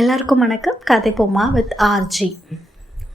எல்லாருக்கும் வணக்கம். கதை போமா வித் ஆர்ஜி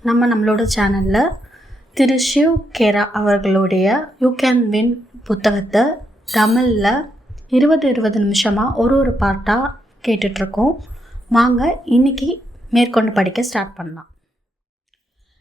நம்ம நம்மளோட சேனலில் திரு ஷிவ் கேரா அவர்களுடைய யூ கேன் வின் புத்தகத்தை தமிழில் இருபது இருபது நிமிஷமாக ஒரு ஒரு பார்ட்டாக கேட்டுட்ருக்கோம். வாங்க இன்னைக்கு மேற்கொண்டு படிக்க ஸ்டார்ட் பண்ணலாம்.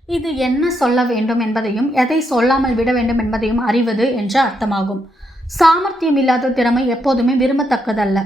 இது என்ன சொல்ல வேண்டும் என்பதையும் எதை சொல்லாமல் விட வேண்டும் என்பதையும் அறிவது என்று அர்த்தமாகும். சாமர்த்தியம் இல்லாத திறமை எப்போதுமே விரும்பத்தக்கதல்ல.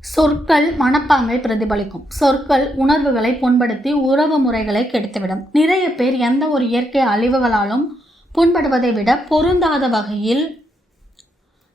சொற்கள் மனப்பாங்கை பிரதிபலிக்கும். சொற்கள் உணர்வுகளை புண்படுத்தி உறவு முறைகளை கெடுத்துவிடும். நிறைய பேர் எந்த ஒரு இயற்கை அழிவுகளாலும் புண்படுவதை விட பொருந்தாத வகையில்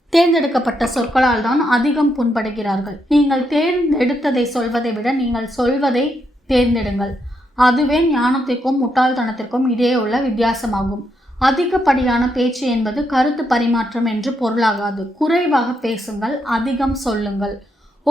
தேர்ந்தெடுக்கப்பட்ட சொற்களால் தான் அதிகம் புண்படுகிறார்கள். நீங்கள் தேர்ந்தெடுத்ததை சொல்வதை விட நீங்கள் சொல்வதை தேர்ந்தெடுங்கள். அதுவே ஞானத்திற்கும் முட்டாள்தனத்திற்கும் இடையே உள்ள வித்தியாசமாகும். அதிகப்படியான பேச்சு என்பது கருத்து பரிமாற்றம் என்று பொருளாகாது. குறைவாக பேசுங்கள் அதிகம் சொல்லுங்கள்.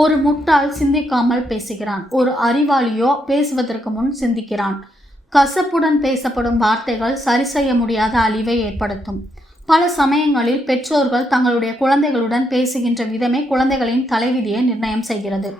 ஒரு முட்டாள் சிந்திக்காமல் பேசுகிறான். ஒரு அறிவாளியோ பேசுவதற்கு முன் சிந்திக்கிறான். கசப்புடன் பேசப்படும் வார்த்தைகள் சரி செய்ய முடியாத அழிவை ஏற்படுத்தும். பல சமயங்களில் பெற்றோர்கள் தங்களுடைய குழந்தைகளுடன் பேசுகின்ற விதமே குழந்தைகளின் தலைவிதியை நிர்ணயம் செய்கிறது.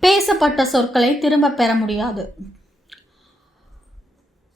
பேசப்பட்ட சொற்களை திரும்ப பெற முடியாது.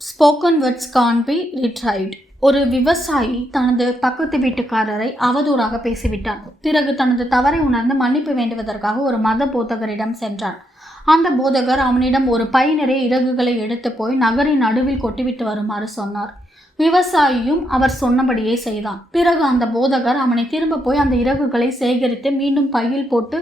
Spoken words can't be retrieved ஒரு விவசாயி தனது பக்கத்து வீட்டுக்காரரை அவதூறாக பேசிவிட்டான். பிறகு தனது தவறை உணர்ந்து மன்னிப்பு வேண்டுவதற்காக ஒரு மத போதகரிடம் சென்றான். அந்த போதகர் அவனிடம் ஒரு பை நிறைய இறகுகளை எடுத்து போய் நகரின் நடுவில் கொட்டிவிட்டு வருமாறு சொன்னார். விவசாயியும் அவர் சொன்னபடியே செய்தான். பிறகு அந்த போதகர் அவனை திரும்ப போய் அந்த இறகுகளை சேகரித்து மீண்டும் பையில் போட்டு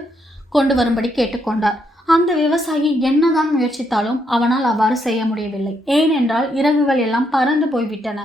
கொண்டு வரும்படி கேட்டுக்கொண்டார் அந்த விவசாயி என்னதான் முயற்சித்தாலும் அவனால் அவ்வாறு செய்ய முடியவில்லை. ஏனென்றால் இறகுகள் எல்லாம் பறந்து போய்விட்டன.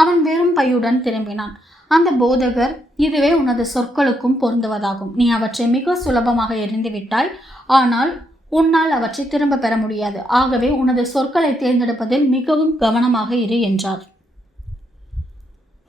அவன் வெறும் பையுடன் திரும்பினான். அந்த போதகர் இதுவே உனது சொற்களுக்கும் பொருந்துவதாகும். நீ அவற்றை மிக சுலபமாக எரிந்துவிட்டாய் ஆனால் உன்னால் அவற்றை திரும்ப பெற முடியாது. ஆகவே உனது சொற்களை தேர்ந்தெடுப்பதில் மிகவும் கவனமாக இரு என்றார்.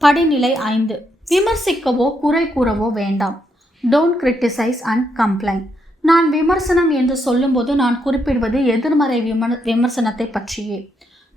படிநிலை ஐந்து. விமர்சிக்கவோ குறை கூறவோ வேண்டாம். டோன்ட் கிரிட்டிசைஸ் அண்ட் கம்ப்ளைண்ட் நான் விமர்சனம் என்று சொல்லும்போது நான் குறிப்பிடுவது எதிர்மறை விமர் விமர்சனத்தை பற்றியே.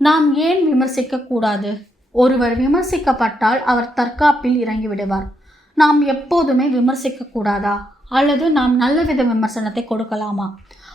நாம் ஏன் விமர்சிக்கக்கூடாது ஒருவர் விமர்சிக்கப்பட்டால் அவர் தற்காப்பில் இறங்கிவிடுவார். நாம் எப்போதுமே விமர்சிக்க கூடாதா அல்லது நாம் நல்லவித விமர்சனத்தை கொடுக்கலாமா?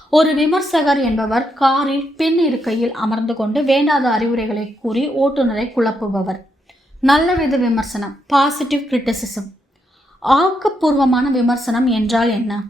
ஒரு விமர்சகர் என்பவர் காரில் பின் இருக்கையில் அமர்ந்து கொண்டு வேண்டாத அறிவுரைகளை கூறி ஓட்டுநரை குழப்புபவர். நல்லவித விமர்சனம் பாசிட்டிவ் கிரிட்டிசிசம் ஆக்கப்பூர்வமான விமர்சனம் என்றால் என்ன?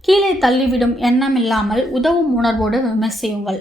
கீழே தள்ளிவிடும் எண்ணம் இல்லாமல் உதவும் உணர்வோடு விமர்சியுங்கள்.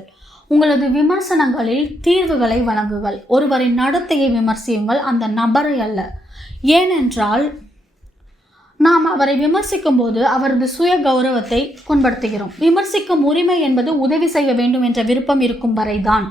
உங்களது விமர்சனங்களில் தீர்வுகளை வழங்குங்கள். ஒருவரின் நடத்தையை விமர்சியுங்கள் அந்த நபரை அல்ல. ஏனென்றால் நாம் அவரை விமர்சிக்கும் போது அவரது சுய கௌரவத்தை புண்படுத்துகிறோம். விமர்சிக்கும் உரிமை என்பது உதவி செய்ய வேண்டும் என்ற விருப்பம் இருக்கும் வரைதான்.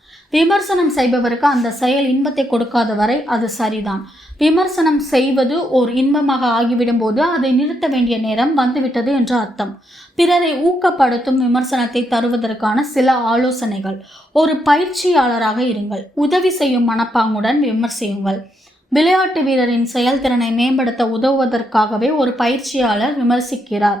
விமர்சனம் செய்பவருக்கு அந்த செயல் இன்பத்தை கொடுக்காத வரை அது சரிதான். விமர்சனம் செய்வது ஓர் இன்பமாக ஆகிவிடும் போது அதை நிறுத்த வேண்டிய நேரம் வந்துவிட்டது என்று அர்த்தம். பிறரை ஊக்கப்படுத்தும் விமர்சனத்தை தருவதற்கான சில ஆலோசனைகள். ஒரு பயிற்சியாளராக இருங்கள். உதவி செய்யும் மனப்பாங்குடன் விமர்சியுங்கள். விளையாட்டு வீரரின் செயல்திறனை மேம்படுத்த உதவுவதற்காகவே ஒரு பயிற்சியாளர் விமர்சிக்கிறார்.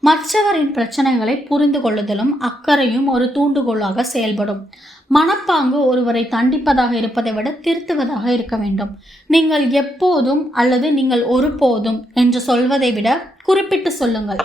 மற்றவரின் பிரச்சனைகளை புரிந்து கொள்ளுதலும் அக்கறையும் ஒரு தூண்டுகோலாக செயல்படும். மனப்பாங்கு ஒருவரை தண்டிப்பதாக இருப்பதை விட திருத்துவதாக இருக்க வேண்டும். நீங்கள் எப்போதும் அல்லது நீங்கள் ஒருபோதும் என்று சொல்வதை விட குறிப்பிட்டு சொல்லுங்கள்.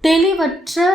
தெளிவற்ற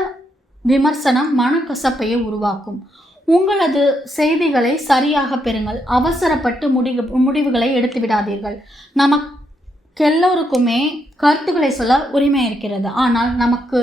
விமர்சனம் மனக்கசப்பையை உருவாக்கும். உங்களது செய்திகளை சரியாக பெறுங்கள். அவசரப்பட்டு முடிவு முடிவுகளை எடுத்து விடாதீர்கள். நமக்கெல்லோருக்குமே கருத்துக்களை சொல்ல உரிமை இருக்கிறது. ஆனால் நமக்கு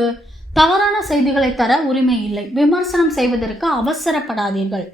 தவறான செய்திகளை தர உரிமை இல்லை. விமர்சனம் செய்வதற்கு அவசரப்படாதீர்கள்.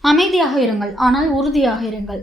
அமைதியாக இருங்கள் ஆனால் உறுதியாக இருங்கள்.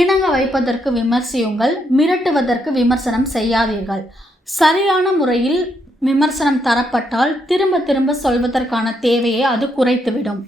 இணங்க வைப்பதற்கு விமர்சியுங்கள் மிரட்டுவதற்கு விமர்சனம் செய்யாதீர்கள். சரியான முறையில் விமர்சனம் தரப்பட்டால் திரும்ப திரும்ப சொல்வதற்கான தேவையை அது குறைத்துவிடும்.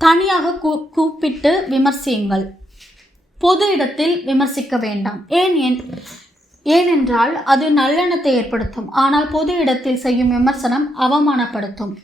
தனியாக கூ கூப்பிட்டு விமர்சியுங்கள். பொது இடத்தில் விமர்சிக்க வேண்டாம். ஏன் ஏன் ஏனென்றால் அது நல்லெண்ணத்தை ஏற்படுத்தும். ஆனால் பொது இடத்தில் செய்யும் விமர்சனம் அவமானப்படுத்தும்.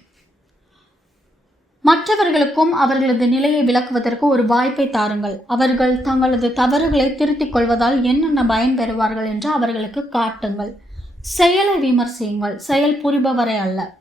மற்றவர்களுக்கும் அவர்களது நிலையை விளக்குவதற்கு ஒரு வாய்ப்பை தாருங்கள். அவர்கள் தங்களது தவறுகளை திருத்திக் கொள்வதால் என்னென்ன பயன் பெறுவார்கள் என்று அவர்களுக்கு காட்டுங்கள். செயலை விமர்சியுங்கள். செயல் புரிபவரை அல்ல.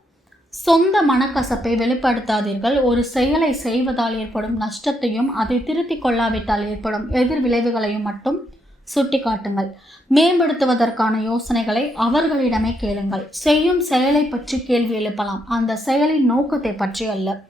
சொந்த மனக்கசப்பை வெளிப்படுத்தாதீர்கள். ஒரு செயலை செய்வதால் ஏற்படும் நஷ்டத்தையும் அதை திருத்திக் கொள்ளாவிட்டால் ஏற்படும் எதிர் விளைவுகளையும் மட்டும் சுட்டிக்காட்டுங்கள். மேம்படுத்துவதற்கான யோசனைகளை அவர்களிடமே கேளுங்கள். செய்யும் செயலை பற்றி கேள்வி எழுப்பலாம். அந்த செயலின் நோக்கத்தை பற்றி அல்ல.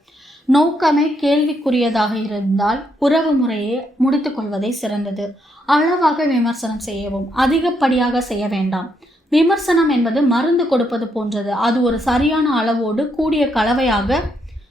நோக்கமே கேள்விக்குரியதாக இருந்தால் உறவு முறையை முடித்துக் கொள்வதே சிறந்தது. அளவாக விமர்சனம் செய்யவும் அதிகப்படியாக செய்ய வேண்டாம். விமர்சனம் என்பது மருந்து கொடுப்பது போன்றது. அது ஒரு சரியான அளவோடு கூடிய கலவையாக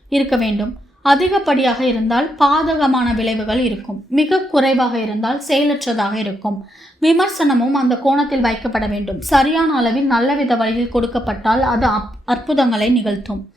இருக்க வேண்டும். அதிகப்படியாக இருந்தால் பாதகமான விளைவுகள் இருக்கும். மிக குறைவாக இருந்தால் செயலற்றதாக இருக்கும். விமர்சனமும் அந்த கோணத்தில் வைக்கப்பட வேண்டும். சரியான அளவில் நல்லவித வழியில் கொடுக்கப்பட்டால் அது அப்- அற்புதங்களை நிகழ்த்தும்.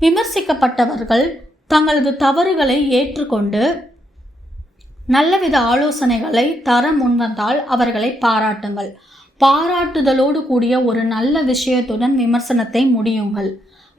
விமர்சிக்கப்பட்டவர்கள் தங்களது தவறுகளை ஏற்றுக்கொண்டு நல்லவித ஆலோசனைகளை தர முன்வந்தால் அவர்களை பாராட்டுங்கள். பாராட்டுதலோடு கூடிய ஒரு நல்ல விஷயத்துடன் விமர்சனத்தை முடியுங்கள்.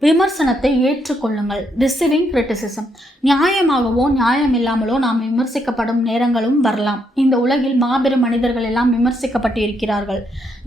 விமர்சனத்தை ஏற்றுக்கொள்ளுங்கள். ரிசீவிங் கிரிட்டிசிசம் நியாயமாகவோ நியாயமில்லாமலோ நாம் விமர்சிக்கப்படும் நேரங்களும் வரலாம். இந்த உலகில் மாபெரும் மனிதர்கள் எல்லாம் விமர்சிக்கப்பட்டு இருக்கிறார்கள்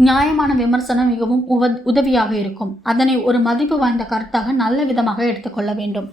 நியாயமான விமர்சனம் மிகவும் உவ உதவியாக இருக்கும். அதனை ஒரு மதிப்பு வாய்ந்த கருத்தாக நல்ல விதமாக எடுத்துக்கொள்ள வேண்டும்.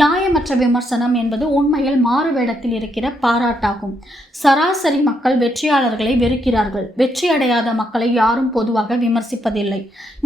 நியாயமற்ற விமர்சனம் என்பது உண்மையில் மாறு வேடத்தில் இருக்கிற பாராட்டாகும். சராசரி மக்கள் வெற்றியாளர்களை வெறுக்கிறார்கள். வெற்றி அடையாத மக்களை யாரும் பொதுவாக விமர்சிப்பதில்லை.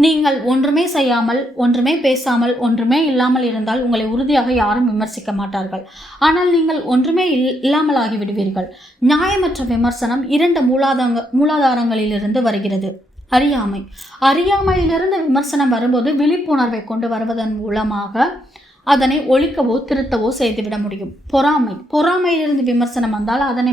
நீங்கள் ஒன்றுமே செய்யாமல் ஒன்றுமே பேசாமல் பேசாமல் ஒன்றுமே இல்லாமல் இருந்தால் உங்களை உறுதியாக யாரும் விமர்சிக்க மாட்டார்கள். ஆனால் நீங்கள் ஒன்றுமே இல்- இல்லாமலாகி விடுவீர்கள். நியாயமற்ற விமர்சனம் இரண்டு மூலாதாங்க மூலாதாரங்களிலிருந்து வருகிறது. அறியாமை. அறியாமையிலிருந்து விமர்சனம் வரும்போது விழிப்புணர்வை கொண்டு வருவதன் மூலமாக அதனை ஒழிக்கவோ திருத்தவோ செய்துவிட முடியும். பொறாமை. பொறாமையிலிருந்து விமர்சனம் வந்தால் அதனை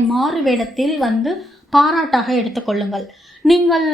மாறு வேடத்தில் வந்து பாராட்டாக எடுத்துக்கொள்ளுங்கள் நீங்கள்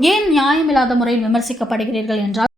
ஏன் நியாயமில்லாத முறையில் விமர்சிக்கப்படுகிறீர்கள் என்றால்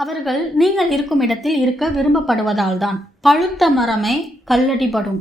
அவர்கள் நீங்கள் இருக்கும் இடத்தில் இருக்க விரும்பப்படுவதால் தான் பழுத்த மரமே கல்லடிபடும்.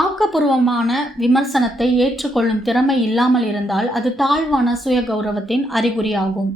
ஆக்கப்பூர்வமான விமர்சனத்தை ஏற்றுக்கொள்ளும் திறமை இல்லாமல் இருந்தால் அது தாழ்வான சுய கௌரவத்தின் அறிகுறியாகும்.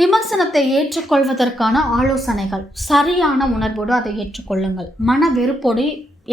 விமர்சனத்தை ஏற்றுக்கொள்வதற்கான ஆலோசனைகள். சரியான உணர்வோடு அதை ஏற்றுக்கொள்ளுங்கள். மன வெறுப்போடு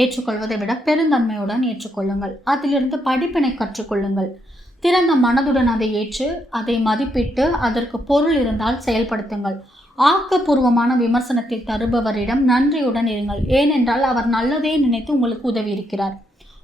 ஏற்றுக்கொள்வதை விட பெருந்தன்மையுடன் ஏற்றுக்கொள்ளுங்கள். அதிலிருந்து படிப்பினை கற்றுக்கொள்ளுங்கள். திறந்த மனதுடன் அதை ஏற்று அதை மதிப்பிட்டு அதற்கு பொருள் இருந்தால் செயல்படுத்துங்கள். ஆக்கப்பூர்வமான விமர்சனத்தை தருபவரிடம் நன்றியுடன் இருங்கள். ஏனென்றால் அவர் நல்லதே நினைத்து உங்களுக்கு உதவி இருக்கிறார்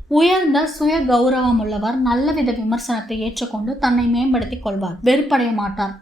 உயர்ந்த சுய கௌரவம் உள்ளவர் நல்லவித விமர்சனத்தை ஏற்றுக்கொண்டு தன்னை மேம்படுத்திக் கொள்வார். வெறுப்படைய மாட்டார்.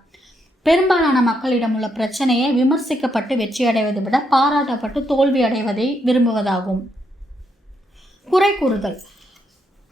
பெரும்பாலான மக்களிடம் உள்ள பிரச்சனையை விமர்சிக்கப்பட்டு வெற்றியடைவதை விட பாராட்டப்பட்டு தோல்வி அடைவதை விரும்புவதாகும். குறை கூறுதல்.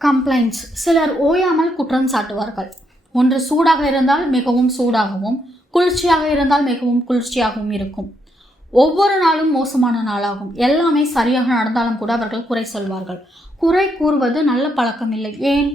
கம்ப்ளைண்ட்ஸ் சிலர் ஓயாமல் குற்றம் சாட்டுவார்கள். ஒன்று சூடாக இருந்தால் மிகவும் சூடாகவும் குளிர்ச்சியாக இருந்தால் மிகவும் குளிர்ச்சியாகவும் இருக்கும். ஒவ்வொரு நாளும் மோசமான நாளாகும். எல்லாமே சரியாக நடந்தாலும் கூட அவர்கள் குறை சொல்வார்கள். குறை கூறுவது நல்ல பழக்கம் இல்லை ஏன்?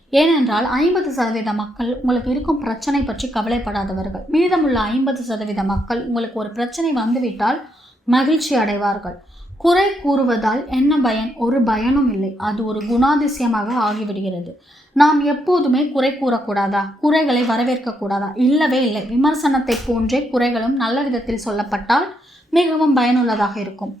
ஏனென்றால் ஐம்பது சதவீத மக்கள் உங்களுக்கு இருக்கும் பிரச்சனை பற்றி கவலைப்படாதவர்கள். மீதமுள்ள ஐம்பது சதவீத மக்கள் உங்களுக்கு ஒரு பிரச்சனை வந்துவிட்டால் மகிழ்ச்சி அடைவார்கள். குறை கூறுவதால் என்ன பயன்? ஒரு பயனும் இல்லை. அது ஒரு குணாதிசயமாக ஆகிவிடுகிறது. நாம் எப்போதுமே குறை கூறக்கூடாதா? குறைகளை வரவேற்கக்கூடாதா? இல்லவே இல்லை. விமர்சனத்தை போன்றே குறைகளும் நல்ல விதத்தில் சொல்லப்பட்டால் மிகவும் பயனுள்ளதாக இருக்கும்.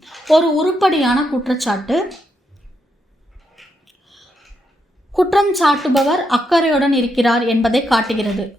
ஒரு உருப்படியான குற்றச்சாட்டு. குற்றம் சாட்டுபவர் அக்கறையுடன் இருக்கிறார் என்பதை காட்டுகிறது.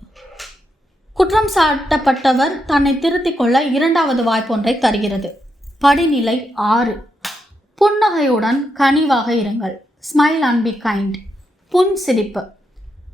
குற்றம் சாட்டப்பட்டவர் தன்னை திருத்திக் கொள்ள இரண்டாவது வாய்ப்பொன்றை தருகிறது. படிநிலை ஆறு. புன்னகையுடன் கனிவாக இருங்கள். ஸ்மைல் அண்ட் பி கைண்ட் புன் சிரிப்பு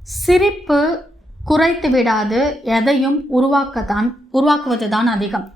சிரிப்பு குறைத்து விடாது. எதையும் உருவாக்கத்தான் உருவாக்குவதுதான் அதிகம்.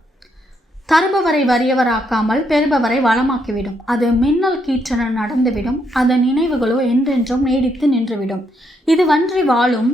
தருபவரை வறியவராக்காமல் பெறுபவரை வளமாக்கிவிடும். அது மின்னல் கீற்றன நடந்துவிடும். அதன் நினைவுகளோ என்றென்றும் நீடித்து நின்றுவிடும். இது வன்றி வாழும்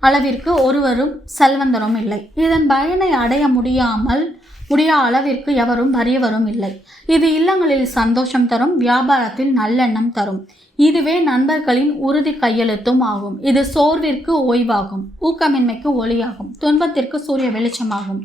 அளவிற்கு ஒருவரும் செல்வந்தரும் இல்லை. இதன் பயனை அடைய முடியாமல் முடியா அளவிற்கு எவரும் வறியவரும் இல்லை. இது இல்லங்களில் சந்தோஷம் தரும் வியாபாரத்தில் நல்லெண்ணம் தரும். இதுவே நண்பர்களின் உறுதி கையெழுத்தும் ஆகும். இது சோர்விற்கு ஓய்வாகும் ஊக்கமின்மைக்கு ஒளியாகும் துன்பத்திற்கு சூரிய வெளிச்சமாகும்.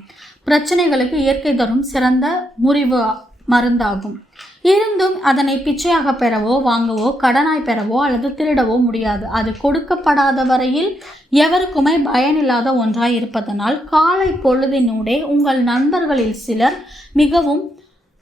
பிரச்சனைகளுக்கு இயற்கை தரும் சிறந்த முறிவு மருந்தாகும். இருந்தும் அதனை பிச்சையாக பெறவோ வாங்கவோ கடனாய் பெறவோ அல்லது திருடவோ முடியாது. அது கொடுக்கப்படாத வரையில் எவருக்குமே பயனில்லாத ஒன்றாய் இருப்பதனால் காலை பொழுதினூடே உங்கள் நண்பர்களில் சிலர் மிகவும்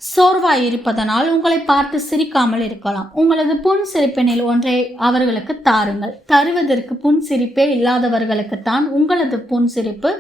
சோர்வாய் இருப்பதனால் உங்களை பார்த்து சிரிக்காமல் இருக்கலாம். உங்களது புன் சிரிப்பினில் ஒன்றை அவர்களுக்கு தாருங்கள். தருவதற்கு புன் சிரிப்பே இல்லாதவர்களுக்குத்தான் உங்களது புன் சிரிப்பு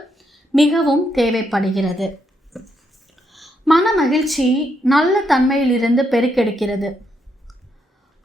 மிகவும் தேவைப்படுகிறது. மன மகிழ்ச்சி நல்ல தன்மையிலிருந்து பெருக்கெடுக்கிறது.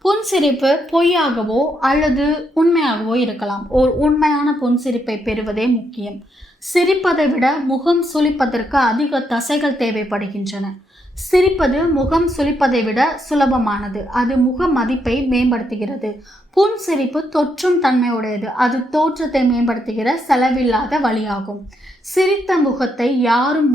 புன்சிரிப்பு பொய்யாகவோ அல்லது உண்மையாகவோ இருக்கலாம். ஒரு உண்மையான புன்சிரிப்பை பெறுவதே முக்கியம். சிரிப்பதை விட முகம் சுளிப்பதற்கு அதிக தசைகள் தேவைப்படுகின்றன. சிரிப்பது முகம் சுளிப்பதை விட சுலபமானது. அது முக மதிப்பை மேம்படுத்துகிறது. புன் சிரிப்பு தொற்றும் தன்மையுடையது. அது தோற்றத்தை மேம்படுத்துகிற செலவில்லாத வழியாகும். சிரித்த முகத்தை யாரும்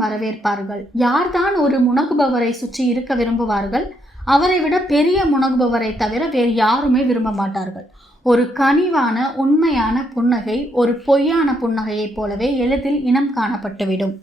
வரவேற்பார்கள். யார்தான் ஒரு முனகுபவரை சுற்றி இருக்க விரும்புவார்கள்? அவரை விட பெரிய முனகுபவரை தவிர வேறு யாருமே விரும்ப மாட்டார்கள். ஒரு கனிவான உண்மையான புன்னகை ஒரு பொய்யான புன்னகையைப் போலவே எளிதில் இனம் காணப்பட்டுவிடும்.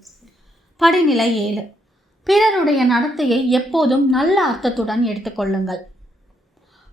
படிநிலை ஏழு. பிறருடைய நடத்தையை எப்போதும் நல்ல அர்த்தத்துடன் எடுத்துக்கொள்ளுங்கள்.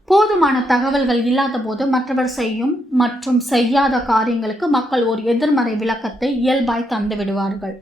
போதுமான தகவல்கள் இல்லாத போது மற்றவர் செய்யும் மற்றும் செய்யாத காரியங்களுக்கு மக்கள் ஒரு எதிர்மறை விளக்கத்தை இயல்பாய் தந்து விடுவார்கள்.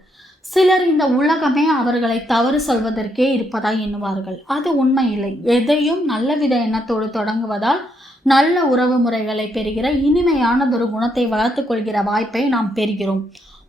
சிலர் இந்த உலகமே அவர்களை தவறு சொல்வதற்கே இருப்பதாய் எண்ணுவார்கள். அது உண்மையில்லை. எதையும் நல்லவித எண்ணத்தோடு தொடங்குவதால் நல்ல உறவு முறைகளை பெறுகிற இனிமையானதொரு குணத்தை வளர்த்துக்கொள்கிற வாய்ப்பை நாம் பெறுகிறோம்.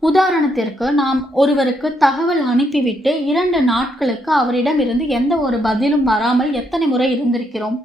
உதாரணத்திற்கு நாம் ஒருவருக்கு தகவல் அனுப்பிவிட்டு இரண்டு நாட்களுக்கு அவரிடமிருந்து எந்த ஒரு பதிலும் வராமல் எத்தனை முறை இருந்திருக்கிறோம்?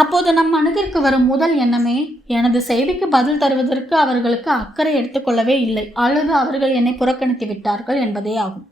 அப்போது நம் மனதிற்கு வரும் முதல் எண்ணமே எனது செய்திக்கு பதில் தருவதற்கு அவர்களுக்கு அக்கறை எடுத்துக்கொள்ளவே இல்லை அல்லது அவர்கள் என்னை புறக்கணித்து விட்டார்கள் என்பதே ஆகும்.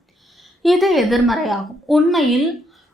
இது எதிர்மறையாகும். உண்மையில்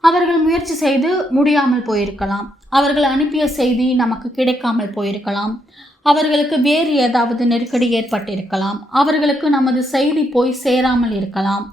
அவர்கள் முயற்சி செய்து முடியாமல் போயிருக்கலாம். அவர்கள் அனுப்பிய செய்தி நமக்கு கிடைக்காமல் போயிருக்கலாம். அவர்களுக்கு வேறு ஏதாவது நெருக்கடி ஏற்பட்டிருக்கலாம். அவர்களுக்கு நமது செய்தி போய் சேராமல் இருக்கலாம்.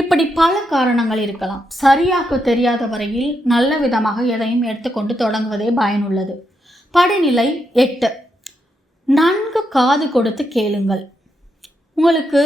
இப்படி பல காரணங்கள் இருக்கலாம். சரியாக தெரியாத வரையில் நல்ல விதமாக எதையும் எடுத்துக்கொண்டு தொடங்குவதே பயனுள்ளது. படிநிலை எட்டு. நன்கு காது கொடுத்து கேளுங்கள். உங்களுக்கு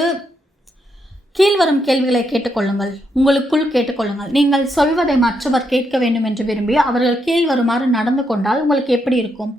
கீழ்வரும் கேள்விகளை கேட்டுக்கொள்ளுங்கள். உங்களுக்குள் கேட்டுக்கொள்ளுங்கள். நீங்கள் சொல்வதை மற்றவர் கேட்க வேண்டும் என்று விரும்பி அவர்கள் கீழ்வருமாறு நடந்து கொண்டால் உங்களுக்கு எப்படி இருக்கும்?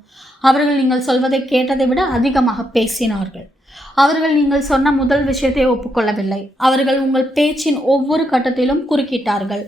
அவர்கள் நீங்கள் சொல்வதை கேட்டதை விட அதிகமாக பேசினார்கள். அவர்கள் நீங்கள் சொன்ன முதல் விஷயத்தை ஒப்புக்கொள்ளவில்லை. அவர்கள் உங்கள் பேச்சின் ஒவ்வொரு கட்டத்திலும் குறுக்கிட்டார்கள்.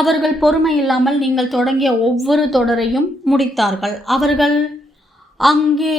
அவர்கள் பொறுமை இல்லாமல் நீங்கள் தொடங்கிய ஒவ்வொரு தொடரையும் முடித்தார்கள். அவர்கள் அங்கே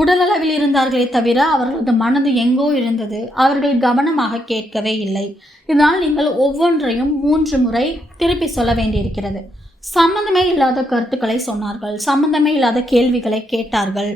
உடலளவில் இருந்தார்களே தவிர அவர்களது மனது எங்கோ இருந்தது. அவர்கள் கவனமாக கேட்கவே இல்லை. இதனால் நீங்கள் ஒவ்வொன்றையும் மூன்று முறை திருப்பி சொல்ல வேண்டியிருக்கிறது. சம்பந்தமே இல்லாத கருத்துக்களை சொன்னார்கள். சம்பந்தமே இல்லாத கேள்விகளை கேட்டார்கள்.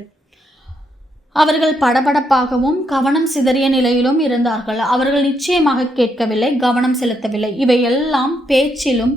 அவர்கள் படபடப்பாகவும் கவனம் சிதறிய நிலையிலும் இருந்தார்கள். அவர்கள் நிச்சயமாக கேட்கவில்லை கவனம் செலுத்தவில்லை. இவை எல்லாம் பேச்சிலும்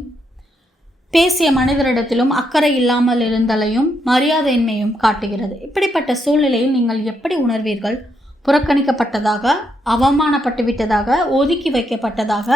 பேசிய மனிதரிடத்திலும் அக்கறை இல்லாமல் இருந்தலையும் மரியாதையின்மையும் காட்டுகிறது. இப்படிப்பட்ட சூழ்நிலையில் நீங்கள் எப்படி உணர்வீர்கள்? புறக்கணிக்கப்பட்டதாக அவமானப்பட்டு விட்டதாக ஒதுக்கி வைக்கப்பட்டதாக?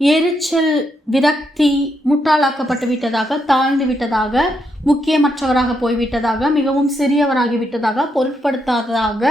எரிச்சல் விரக்தி முட்டாளாக்கப்பட்டு விட்டதாக தாழ்ந்து விட்டதாக முக்கியமற்றவராக போய்விட்டதாக மிகவும் சிறியவராகி விட்டதாக பொருட்படுத்தாததாக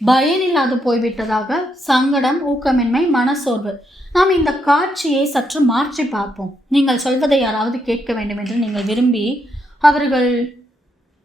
பயனில்லாது போய்விட்டதாக சங்கடம் ஊக்கமின்மை மனசோர்வு நாம் இந்த காட்சியை சற்று மாற்றி பார்ப்போம். நீங்கள் சொல்வதை யாராவது கேட்க வேண்டும் என்று நீங்கள் விரும்பி அவர்கள்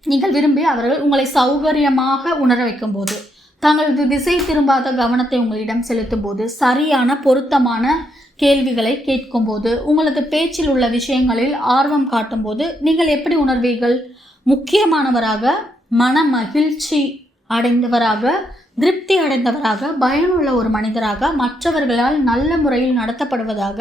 நீங்கள் விரும்பி அவர்கள் உங்களை சௌகரியமாக உணர வைக்கும்போது தங்களது திசை திரும்பாத கவனத்தை உங்களிடம் செலுத்தும் போது சரியான பொருத்தமான கேள்விகளை கேட்கும்போது உங்களது பேச்சில் உள்ள விஷயங்களில் ஆர்வம் காட்டும்போது நீங்கள் எப்படி உணர்வீர்கள்? முக்கியமானவராக மன மகிழ்ச்சி அடைந்தவராக திருப்தி அடைந்தவராக பயனுள்ள ஒரு மனிதராக மற்றவர்களால் நல்ல முறையில் நடத்தப்படுவதாக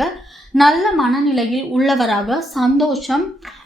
நல்ல மனநிலையில் உள்ளவராக சந்தோஷம்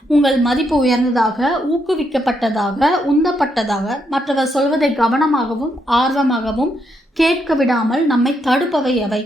உங்கள் மதிப்பு உயர்ந்ததாக ஊக்குவிக்கப்பட்டதாக உந்தப்பட்டதாக மற்றவர் சொல்வதை கவனமாகவும் ஆர்வமாகவும் கேட்க விடாமல் நம்மை தடுப்பவை எவை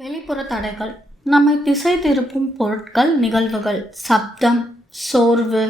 வெளிப்புற தடைகள். நம்மை திசை திருப்பும் பொருட்கள் நிகழ்வுகள் சப்தம் சோர்வு.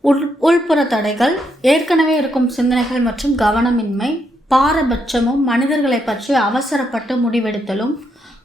உள் உள்புற தடைகள் ஏற்கனவே இருக்கும் சிந்தனைகள் மற்றும் கவனமின்மை பாரபட்சமும் மனிதர்களை பற்றி அவசரப்பட்டு முடிவெடுத்தலும்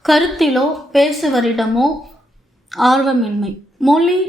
கருத்திலோ பேசுவரிடமோ ஆர்வமின்மை. மொழி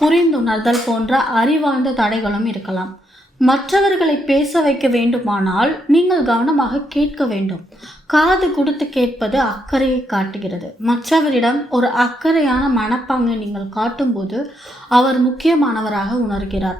புரிந்துணர்தல் போன்ற அறிவார்ந்த தடைகளும் இருக்கலாம். மற்றவர்களை பேச வைக்க வேண்டுமானால் நீங்கள் கவனமாக கேட்க வேண்டும். காது கொடுத்து கேட்பது அக்கறையை காட்டுகிறது. மற்றவரிடம் ஒரு அக்கறையான மனப்பாங்கை நீங்கள் காட்டும்போது அவர் முக்கியமானவராக உணர்கிறார்.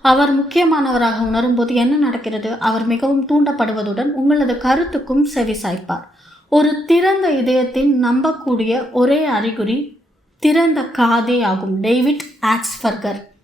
அவர் முக்கியமானவராக உணரும்போது என்ன நடக்கிறது? அவர் மிகவும் தூண்டப்படுவதுடன் உங்களது கருத்துக்கும் செவி சாய்ப்பார். ஒரு திறந்த இதயத்தின் நம்பக்கூடிய ஒரே அறிகுறி திறந்த காதே ஆகும். David Augsburger.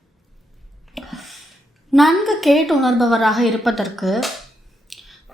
நன்கு கேட்டு உணர்பவராக இருப்பதற்கு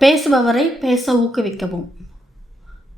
பேசுபவரை பேச ஊக்குவிக்கவும்.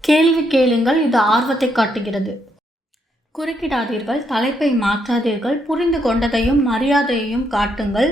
கேள்வி கேளுங்கள் இது ஆர்வத்தை காட்டுகிறது. குறுக்கிடாதீர்கள் தலைப்பை மாற்றாதீர்கள் புரிந்து கொண்டதையும் மரியாதையையும் காட்டுங்கள்.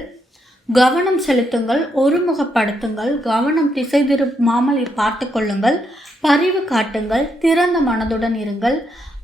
கவனம் செலுத்துங்கள் ஒருமுகப்படுத்துங்கள் கவனம் திசை திரும்பாமல் பார்த்து கொள்ளுங்கள் பரிவு காட்டுங்கள் திறந்த மனதுடன் இருங்கள்.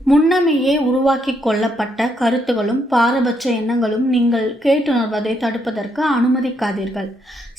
முன்னமையே உருவாக்கி கொள்ளப்பட்ட கருத்துகளும் பாரபட்ச எண்ணங்களும் நீங்கள் கேட்டுணர்வதை தடுப்பதற்கு அனுமதிக்காதீர்கள்.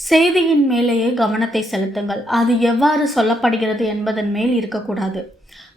செய்தியின் மேலேயே கவனத்தை செலுத்துங்கள். அது எவ்வாறு சொல்லப்படுகிறது என்பதன் மேல் இருக்கக்கூடாது.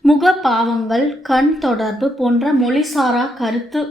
முக பாவங்கள் கண் தொடர்பு போன்ற மொழிசாரா கருத்து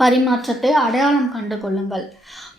பரிமாற்றத்தை அடையாளம் கண்டு கொள்ளுங்கள்.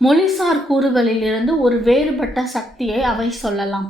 மொழிசார் கூறுகளிலிருந்து ஒரு வேறுபட்ட சக்தியை அவை சொல்லலாம்.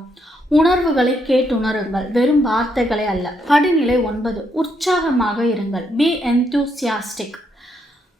உணர்வுகளை கேட்டுணருங்கள். வெறும் வார்த்தைகளை அல்ல. படிநிலை ஒன்பது. உற்சாகமாக இருங்கள். பி என்தூசியாஸ்டிக்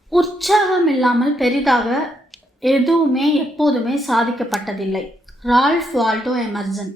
உற்சாகம் இல்லாமல் பெரிதாக எதுவுமே எப்போதுமே சாதிக்கப்பட்டதில்லை. ரால்ஃப் வால்டோ எமர்சன்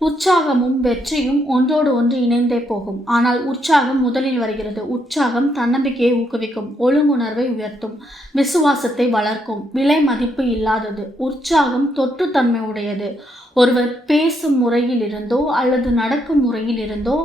உற்சாகமும் வெற்றியும் ஒன்றோடு ஒன்று இணைந்தே போகும். ஆனால் உற்சாகம் முதலில் வருகிறது. உற்சாகம் தன்னம்பிக்கையை ஊக்குவிக்கும். ஒழுங்குணர்வை உயர்த்தும். விசுவாசத்தை வளர்க்கும். விலை மதிப்பு இல்லாதது. உற்சாகம் தொற்றுத்தன்மை உடையது ஒருவர் பேசும் முறையில் இருந்தோ அல்லது நடக்கும் முறையில் இருந்தோ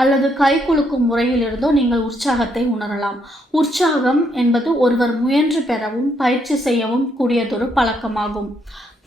அல்லது கை குலுக்கும் முறையில் இருந்தோ நீங்கள் உற்சாகத்தை உணரலாம். உற்சாகம் என்பது ஒருவர் முயன்று பெறவும் பயிற்சி செய்யவும் கூடியதொரு பழக்கமாகும்.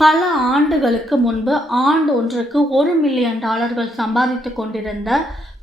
பல ஆண்டுகளுக்கு முன்பு ஆண்டு ஒன்றுக்கு ஒரு மில்லியன் டாலர்கள் சம்பாதித்து கொண்டிருந்த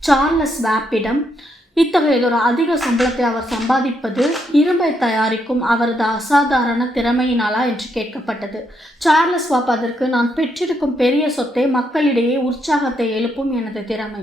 சார்லஸ் வேப்பிடம் இத்தகையதொரு அதிக சம்பளத்தை அவர் சம்பாதிப்பது இரும்பை தயாரிக்கும் அவரது அசாதாரண திறமையினாலா என்று கேட்கப்பட்டது. சார்லஸ் வாப் அதற்கு நான் பெற்றிருக்கும் பெரிய சொத்தை மக்களிடையே உற்சாகத்தை எழுப்பும் எனது திறமை.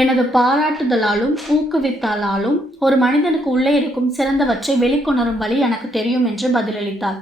எனது பாராட்டுதலாலும் ஊக்குவித்தலாலும் ஒரு மனிதனுக்கு உள்ளே இருக்கும் சிறந்தவற்றை வெளிக்கொணரும் வழி எனக்கு தெரியும் என்று பதிலளித்தார்.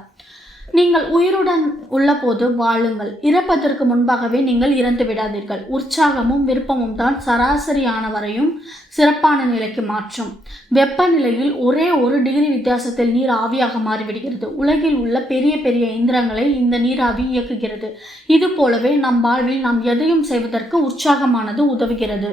நீங்கள் உயிருடன் உள்ளபோது வாழுங்கள். இறப்பதற்கு முன்பாகவே நீங்கள் இறந்து விடாதீர்கள். உற்சாகமும் விருப்பமும் தான் சராசரியானவரையும் சிறப்பான நிலைக்கு மாற்றும். வெப்பநிலையில் ஒரே ஒரு டிகிரி வித்தியாசத்தில் நீர் ஆவியாக மாறிவிடுகிறது. உலகில் உள்ள பெரிய பெரிய இயந்திரங்களை இந்த நீராவி இயக்குகிறது. இது போலவே நம் வாழ்வில் நாம் எதையும் செய்வதற்கு உற்சாகமானது உதவுகிறது.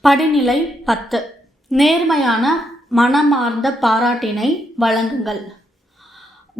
படிநிலை பத்து. நேர்மையான மனமார்ந்த பாராட்டினை வழங்குங்கள்.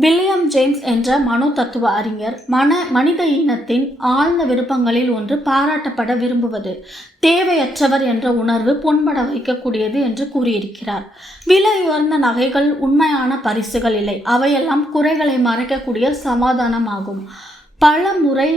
வில்லியம் ஜேம்ஸ் என்ற மனோ தத்துவ அறிஞர் மன மனித இனத்தின் ஆழ்ந்த விருப்பங்களில் ஒன்று பாராட்டப்பட விரும்புவது. தேவையற்றவர் என்ற உணர்வு புண்பட வைக்கக்கூடியது என்று கூறியிருக்கிறார். விலை உயர்ந்த நகைகள் உண்மையான பரிசுகள் இல்லை. அவையெல்லாம் குறைகளை மறைக்கக்கூடிய சமாதானமாகும். பல முறை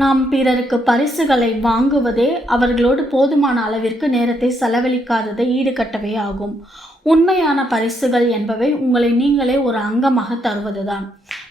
நாம் பிறருக்கு பரிசுகளை வாங்குவதே அவர்களோடு போதுமான அளவிற்கு நேரத்தை செலவழிக்காததை ஈடுகட்டவே ஆகும். உண்மையான பரிசுகள் என்பவை உங்களை நீங்களே ஒரு அங்கமாக தருவதுதான்.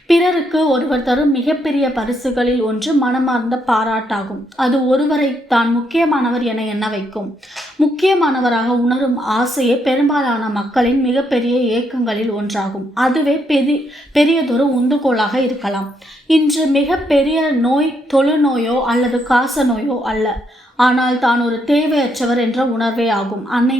பிறருக்கு ஒருவர் தரும் மிகப்பெரிய பரிசுகளில் ஒன்று மனமார்ந்த பாராட்டாகும். அது ஒருவரை தான் முக்கியமானவர் என எண்ண வைக்கும். முக்கியமானவராக உணரும் ஆசையே பெரும்பாலான மக்களின் மிகப்பெரிய இயக்கங்களில் ஒன்றாகும். அதுவே பெரி பெரியதொரு உந்துகோலாக இருக்கலாம். இன்று மிகப்பெரிய நோய் தொழுநோயோ அல்லது காச நோயோ அல்ல. ஆனால் தான் ஒரு தேவையற்றவர் என்ற உணர்வே ஆகும். அன்னை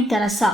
தெரசா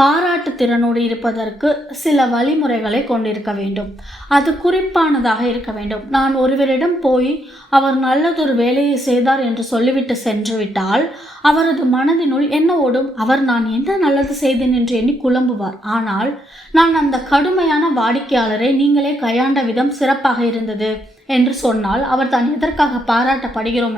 பாராட்டு திறனோடு இருப்பதற்கு சில வழிமுறைகளை கொண்டிருக்க வேண்டும். அது குறிப்பானதாக இருக்க வேண்டும். நான் ஒருவரிடம் போய் அவர் நல்லதொரு வேலையை செய்தார் என்று சொல்லிவிட்டு சென்று விட்டால் அவரது மனதினுள் என்ன ஓடும்? அவர் நான் என்ன நல்லது செய்தேன் என்று எண்ணி குழம்புவார். ஆனால் நான் அந்த கடுமையான வாடிக்கையாளரை நீங்களே கையாண்ட விதம் சிறப்பாக இருந்தது. என்று சொன்னால் அவர் தான் எதற்காக பாராட்டப்படுகிறோம்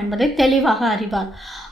என்பதை தெளிவாக அறிவார்.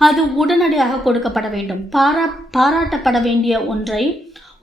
அது உடனடியாக கொடுக்கப்பட வேண்டும். பாரா பாராட்டப்பட வேண்டிய ஒன்றை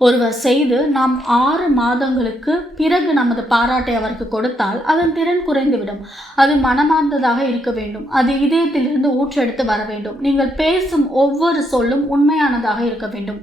ஒருவர் செய்து நாம் ஆறு மாதங்களுக்கு பிறகு நமது பாராட்டை அவருக்கு கொடுத்தால் அதன் திறன் குறைந்துவிடும். அது மனமார்ந்ததாக இருக்க வேண்டும். அது இதயத்திலிருந்து ஊற்றெடுத்து வர வேண்டும். நீங்கள் பேசும் ஒவ்வொரு சொல்லும் உண்மையானதாக இருக்க வேண்டும்.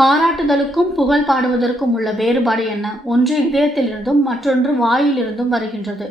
பாராட்டுதலுக்கும் புகழ் பாடுவதற்கும் உள்ள வேறுபாடு என்ன? ஒன்று இதயத்திலிருந்தும் மற்றொன்று வாயிலிருந்தும் வருகின்றது.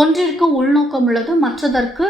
ஒன்றிற்கு உள்நோக்கம் உள்ளது மற்றதற்கு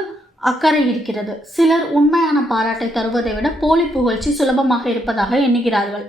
அக்கறை இருக்கிறது. சிலர் உண்மையான பாராட்டை தருவதை விட போலி புகழ்ச்சி சுலபமாக இருப்பதாக எண்ணுகிறார்கள்.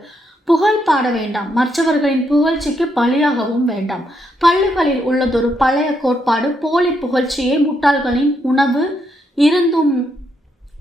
புகழ் பாட வேண்டாம். மற்றவர்களின் புகழ்ச்சிக்கு பலியாகவும் வேண்டாம். பள்ளிகளில் உள்ளதொரு பழைய கோட்பாடு போலி புகழ்ச்சியே முட்டாள்களின் உணவு இருந்தும்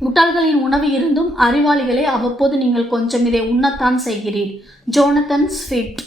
முட்டாள்களின் உணவு இருந்தும் அறிவாளிகளை அவ்வப்போது நீங்கள் கொஞ்சம் இதை உண்ணத்தான் செய்கிறீர். ஜோனத்தன் ஸ்விஃப்ட்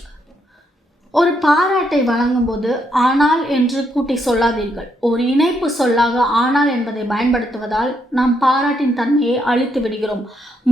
ஒரு பாராட்டை வழங்கும்போது ஆனால் என்று கூட்டி சொல்லாதீர்கள். ஒரு இணைப்பு சொல்லாக ஆனால் என்பதை பயன்படுத்துவதால் நாம் பாராட்டின் தன்மையை அழித்து விடுகிறோம்.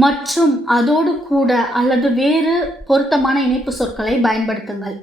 மற்றும் அதோடு கூட அல்லது வேறு பொருத்தமான இணைப்பு சொற்களை பயன்படுத்துங்கள்.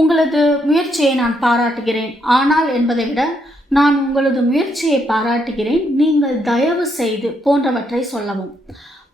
உங்களது முயற்சியை நான் பாராட்டுகிறேன். ஆனால் என்பதை விட நான் உங்களது முயற்சியை பாராட்டுகிறேன். நீங்கள் தயவு செய்து போன்றவற்றை சொல்லவும்.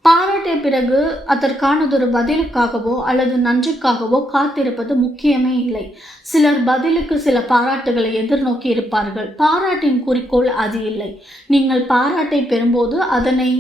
பாராட்டிய பிறகு அதற்கானதொரு பதிலுக்காகவோ அல்லது நன்றிக்காகவோ காத்திருப்பது முக்கியமே இல்லை. சிலர் பதிலுக்கு சில பாராட்டுகளை எதிர்நோக்கி இருப்பார்கள். பாராட்டின் குறிக்கோள் அது இல்லை. நீங்கள் பாராட்டை பெறும்போது அதனை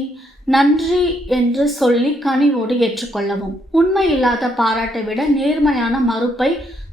நன்றி என்று சொல்லி கனிவோடு ஏற்றுக்கொள்ளவும். உண்மை இல்லாத பாராட்டை விட நேர்மையான மறுப்பை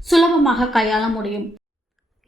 சுலபமாக கையாள முடியும்.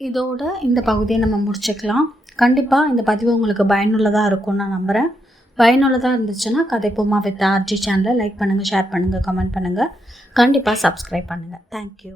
இதோட இந்த பகுதியை நம்ம முடிச்சுக்கலாம். கண்டிப்பாக இந்த பதிவு உங்களுக்கு பயனுள்ளதாக இருக்கும்னு நான் நம்புகிறேன் பயனுள்ளதாக இருந்துச்சுன்னா கதைப்போமா வித் ஆர்ஜி சேனலை லைக் பண்ணுங்கள் ஷேர் பண்ணுங்கள் கமெண்ட் பண்ணுங்கள் கண்டிப்பாக சப்ஸ்கிரைப் பண்ணுங்கள் தேங்க்யூ